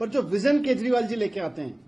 पर जो विजन केजरीवाल जी लेके आते हैं,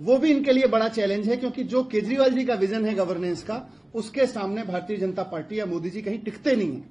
वो भी इनके लिए बड़ा चैलेंज है, क्योंकि जो केजरीवाल जी का विजन है गवर्नेंस का, उसके सामने भारतीय जनता पार्टी या मोदी जी कहीं टिकते नहीं है।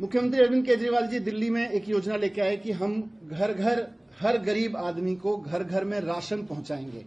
मुख्यमंत्री अरविंद केजरीवाल जी दिल्ली में एक योजना लेके आए कि हम घर घर, हर गरीब आदमी को घर घर में राशन पहुंचाएँगे।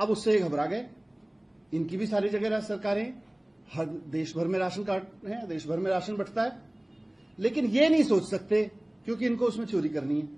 अब उससे घबरा गए। इनकी भी सारी जगह सरकारें हर देश भर में राशन कार्ड है, देश भर में राशन बंटता है। लेकिन ये नहीं सोच सकते, क्योंकि इनको उसमें चोरी करनी है।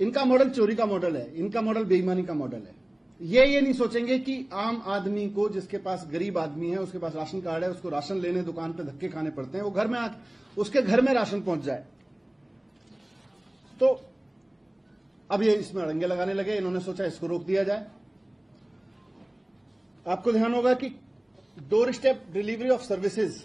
इनका मॉडल चोरी का मॉडल है, इनका मॉडल बेईमानी का मॉडल है। ये ये नहीं सोचेंगे कि आम आदमी को जिसके पास गरीब आदमी है, उसके पास राशन कार्ड है, उसको राशन लेने दुकान पे धक्के खाने पड़ते हैं, वो घर में आ, उसके घर में राशन पहुँच जाए। तो अब ये इसमें अड़ंगे लगाने लगे, इन्होंने सोचा इसको रोक दिया जाए। आपको ध्यान होगा कि doorstep delivery of services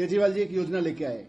Kejriwal ji एक योजना लेके आए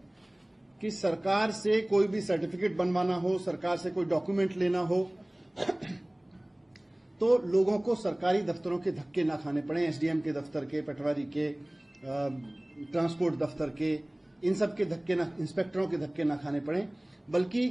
कि सरकार से कोई भी सर्टिफिकेट बनवाना हो, सरकार से कोई डॉक्यूमेंट लेना हो तो लोगों को सरकारी दफ्तरों के धक्के ना खाने पड़े एसडीएम के दफ्तर के, पटवारी के ट्रांसपोर्ट दफ्तर के, इन सब के धक्के ना इंस्पेक्टरों के धक्के ना खाने पड़े, बल्कि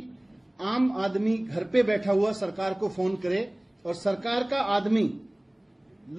आम आदमी घर पे बैठा हुआ सरकार को फ़ोन करे और सरकार का आदमी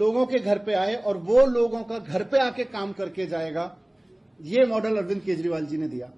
लोगों के घर पे आए और वो लोगों का घर पे आके काम करके जाएगा ये मॉडल अरविंद केजरीवाल जी ने दिया।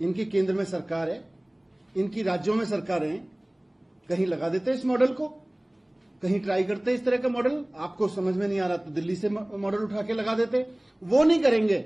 इनकी केंद्र में सरकार है, इनकी राज्यों में सरकारें हैं। कहीं लगा देते इस मॉडल को, कहीं ट्राई करते इस तरह का मॉडल। आपको समझ में नहीं आ रहा तो दिल्ली से मॉडल उठा के लगा देते। वो नहीं करेंगे।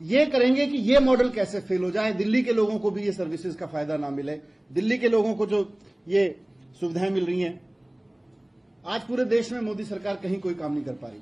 ये करेंगे कि ये मॉडल कैसे फेल हो जाए। दिल्ली के लोगों को भी ये सर्विसेज़ का फ़ायदा ना मिले। दिल्ली के लोगों को जो ये सुविधाएँ मिल रही हैं। आज पूरे देश में मोदी सरकार कहीं कोई काम नहीं कर पा रही।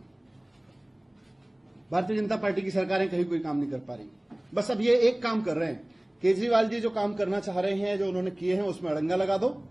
भारतीय जनता पार्टी की सरकारें कहीं कोई काम नहीं कर पा रही। बस अब ये एक काम कर रहे हैं। केजरीवाल जी जो काम करना चाह रहे हैं, जो उन्होंने किए हैं, उसमें अड़ंगा लगा दो।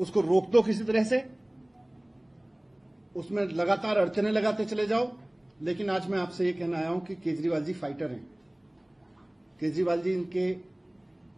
उसको रोक दो किसी तरह से। उसमें लगातार अड़चने लगाते चले जाओ। लेकिन आज मैं आपसे ये कहना आया हूँ कि केजरीवाल जी फाइटर हैं। केजरीवाल जी इनके,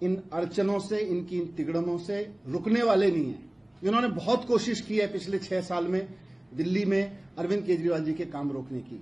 इन अड़चनों से, इनकी इन तिगड़नों से रुकने वाले नहीं है। इन्होंने बहुत कोशिश की है पिछले छह साल में दिल्ली में अरविंद केजरीवाल जी के काम रोकने की।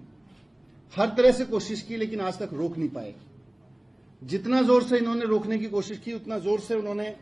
हर तरह से कोशिश की लेकिन आज तक रोक नहीं पाए। जितना ज़ोर से इन्होंने रोकने की कोशिश की उतना ज़ोर से उन्होंने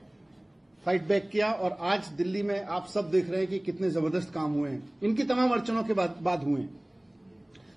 फाइट बैक किया और आज दिल्ली में आप सब देख रहे हैं कि कितने ज़बरदस्त काम हुए हैं। इनकी तमाम अड़चनों के बाद, बाद हुए हैं।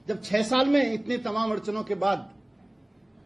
जब छह साल में इतने तमाम अड़चनों के बाद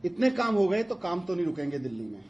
इतने काम हो गए तो काम तो नहीं रुकेंगे दिल्ली में।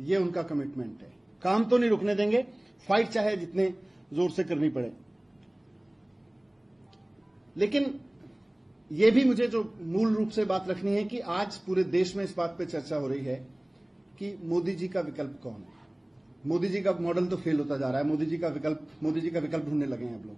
ये उनका कमिटमेंट है। काम तो नहीं रुकने देंगे। फाइट चाहे जितने ज़ोर से करनी पड़े। लेकिन यह भी मुझे जो मूल रूप से बात रखनी है कि आज पूरे देश में इस बात पर चर्चा हो रही है कि मोदी जी का विकल्प कौन है? मोदी जी का मॉडल तो फेल होता जा रहा है। मोदी जी का विकल्प, मोदी जी का विकल्प ढूँढने लगे हैं अब लोग।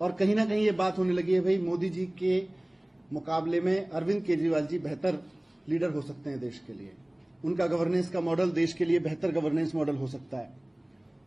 और कहीं ना कहीं ये बात होने लगी है, भाई, मोदी जी के मुकाबले में अरविंद केजरीवाल जी बेहतर लीडर हो सकते हैं देश के लिए। उनका गवर्नेंस का मॉडल देश के लिए बेहतर गवर्नेंस मॉडल हो सकता है।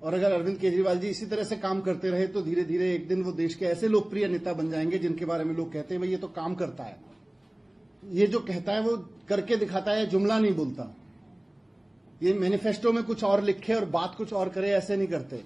और अगर अरविंद केजरीवाल जी इसी तरह से काम करते रहे तो धीरे धीरे एक दिन वो देश के ऐसे लोकप्रिय नेता बन जाएँगे जिनके बारे में लोग कहते हैं, भाई ये तो काम करता है। ये जो कहता है वो करके दिखाता है, जुमला नहीं बोलता। ये मैनिफेस्टो में कुछ और लिखे और बात कुछ और करे, ऐसे नहीं करते।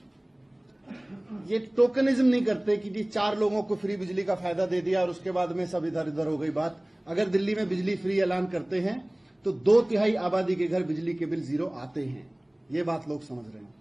ये टोकनिज्म नहीं करते कि जी चार लोगों को फ्री बिजली का फ़ायदा दे दिया और उसके बाद में सब इधर इधर हो गई बात। अगर दिल्ली में बिजली फ्री ऐलान करते हैं तो दो तिहाई आबादी के घर बिजली के बिल ज़ीरो आते हैं। ये बात लोग समझ रहे हैं।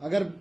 अगर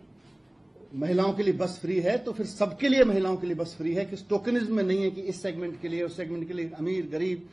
महिलाओं के लिए बस फ्री है तो फिर सबके लिए महिलाओं के लिए बस फ्री है। कि टोकनिज्म में नहीं है कि इस सेगमेंट के लिए, उस सेगमेंट के लिए अमीर, गरीब,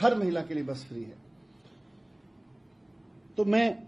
हर महिला के लिए बस फ्री है। तो मैं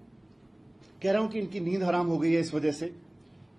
कह रहा हूँ कि इनकी नींद हराम हो गई है इस वजह से,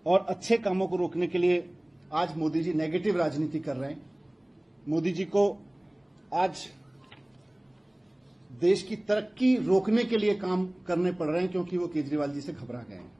और अच्छे कामों को रोकने के लिए आज मोदी जी नेगेटिव राजनीति कर रहे हैं। मोदी जी को आज देश की तरक्की रोकने के लिए काम करने पड़ रहे हैं, क्योंकि वो केजरीवाल जी से घबरा गए हैं।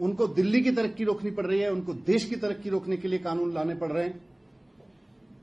उनको दिल्ली की तरक्की रोकनी पड़ रही है, उनको देश की तरक्की रोकने के लिए कानून लाने पड़ रहे हैं।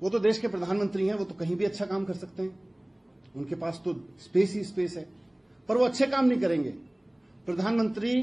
वो तो देश के प्रधानमंत्री हैं, वो तो कहीं भी अच्छा काम कर सकते हैं। उनके पास तो स्पेस ही स्पेस है। पर वो अच्छे काम नहीं करेंगे। प्रधानमंत्री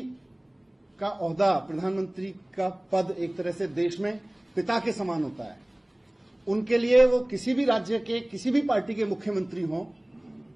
का ओहदा प्रधानमंत्री का पद एक तरह से देश में पिता के समान होता है। उनके लिए वो किसी भी राज्य के, किसी भी पार्टी के मुख्यमंत्री हों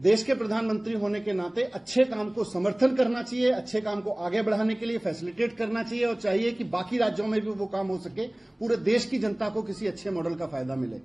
देश के प्रधानमंत्री होने के नाते अच्छे काम को समर्थन करना चाहिए, अच्छे काम को आगे बढ़ाने के लिए फैसिलिटेट करना चाहिए और चाहिए कि बाकी राज्यों में भी वो काम हो सके, पूरे देश की जनता को किसी अच्छे मॉडल का फ़ायदा मिले।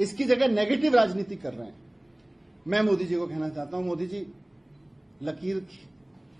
इसकी जगह नेगेटिव राजनीति कर रहे हैं। मैं मोदी जी को कहना चाहता हूँ, मोदी जी, लकीर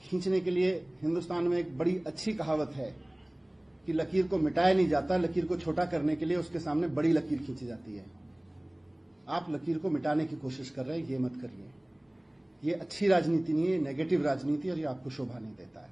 खींचने के लिए हिंदुस्तान में एक बड़ी अच्छी कहावत है कि लकीर को मिटाया नहीं जाता, लकीर को छोटा करने के लिए उसके सामने बड़ी लकीर खींची जाती है। आप लकीर को मिटाने की कोशिश कर रहे हैं, ये मत करिए। ये अच्छी राजनीति नहीं है नेगेटिव राजनीति और ये आपको शोभा नहीं देता है।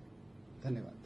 धन्यवाद।